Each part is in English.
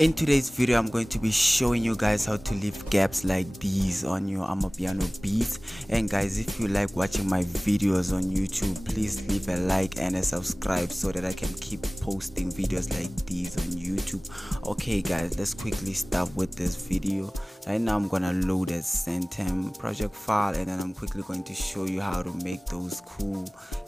in today's video i'm going to be showing you guys how to leave gaps like these on your amapiano beats. And guys if you like watching my videos on youtube please leave a like and a subscribe so that i can keep posting videos like these on youtube. Okay guys let's quickly start with this video. Right now i'm gonna load a Zanten project file and then i'm quickly going to show you how to make those cool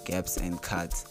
gaps and cuts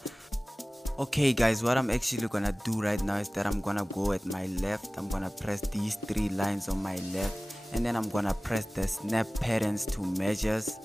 okay guys what i'm actually gonna do right now is that i'm gonna go at my left. I'm gonna press these three lines on my left and then i'm gonna press the snap patterns to measures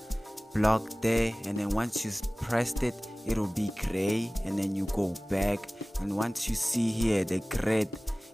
block there and then once you pressed it it'll be gray and then you go back. And once you see here the grid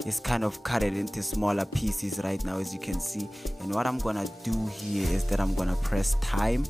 is kind of cut it into smaller pieces right now as you can see. And what i'm gonna do here is that i'm gonna press time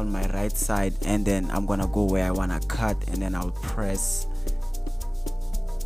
on my right side and then I'm gonna go where I wanna cut and then I'll press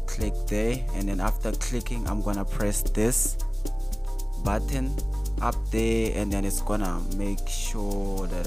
click there and then after clicking I'm gonna press this button up there and then it's gonna make sure that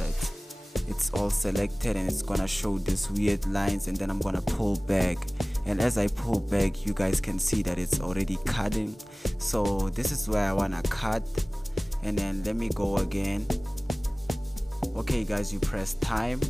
it's, all selected and it's gonna show these weird lines and then I'm gonna pull back. And as I pull back you guys can see that it's already cutting. So this is where I wanna cut and then let me go again okay guys you press time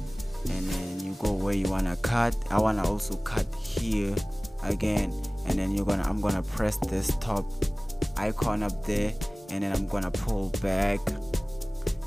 and then you go where you wanna cut. I wanna also cut here again and then you're gonna I'm gonna press this top icon up there and then I'm gonna pull back.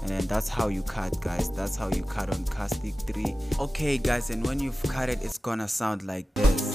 And then that's how you cut guys. That's how you cut on Caustic 3 okay guys and when you've cut it it's gonna sound like this